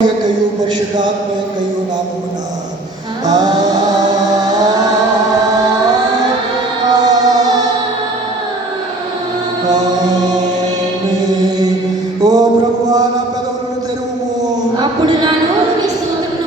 యొక్కయు పరిశుద్ధాత్మ యొక్కయు నామమున. ఓ ప్రభువా నా పెదవులను తెరువుము అప్పుడు నా నోరు నీ స్తోత్రమును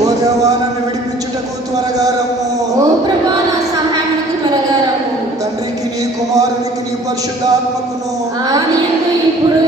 ఓ దేవా నన్ను విడిపించుటకు త్వరగా రమ్ము ఓ ప్రభా నా సహాయమునకు త్వరగా రమ్ము. తండ్రికి నీ కుమారునికి నీ పరిశుద్ధాత్మకును। ఆదియందు ఇప్పుడు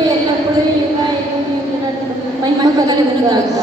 గాక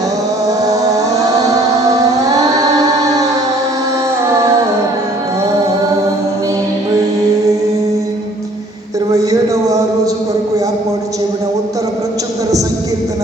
ఇరవై ఏడవ రోజు కొరకు ఏర్పాటు చేయబడిన ఉత్తర ప్రత్యుత్తర సంకీర్తన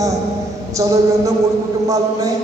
చదవకుండా మూడు కుటుంబాలు ఉన్నాయి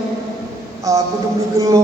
ఆ కుటుంబీకుల్లో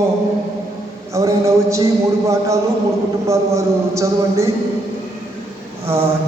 ఎవరైనా వచ్చి మూడు పాఠాలు మూడు కుటుంబాలు వారు చదవండి.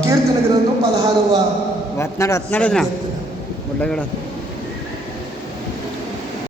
కీర్తన గ్రంథం పదహారవ వదినా. బుడ్డగాడు.